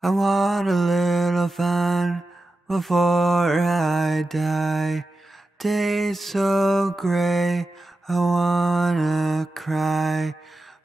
I want a little fun before I die. Days so gray, I wanna cry.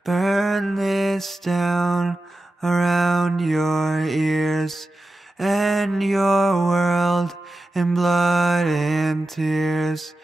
Burn this down around your ears and your world in blood and tears.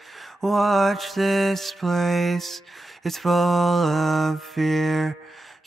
Watch this place, it's full of fear.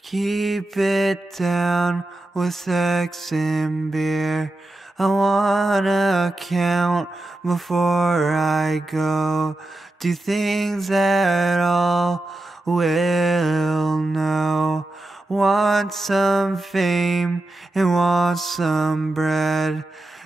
Keep it down with sex and beer. I wanna count before I go. Do things that all will know. Want some fame and want some bread.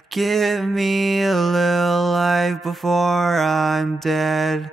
Give me a little life before I'm dead.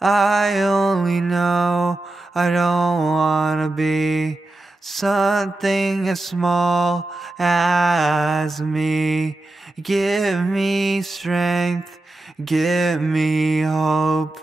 I only know I don't wanna be something as small as me. Give me strength, give me hope.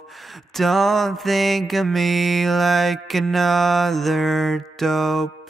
Don't think of me like another dope.